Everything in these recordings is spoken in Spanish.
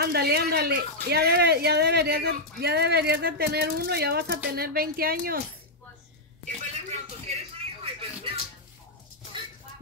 Ándale, ándale. Ya, debe, ya, deberías de, ya deberías de tener uno, ya vas a tener 20 años.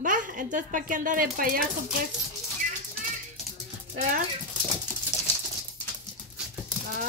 Va, entonces ¿para qué anda de payaso pues? ¿Verdad?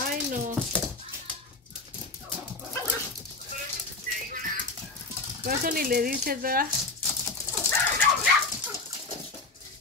Ay, no. Por eso ni le dices, ¿verdad?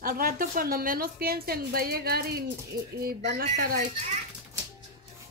Al rato cuando menos piensen va a llegar y, y- van a estar ahí.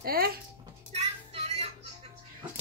¿Eh?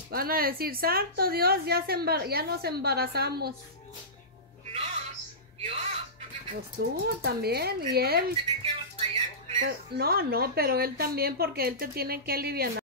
Van a decir, Santo Dios, ya, se ya nos embarazamos. Pues tú también, y él. Pues, No, no, pero él también porque él te tiene que aliviar.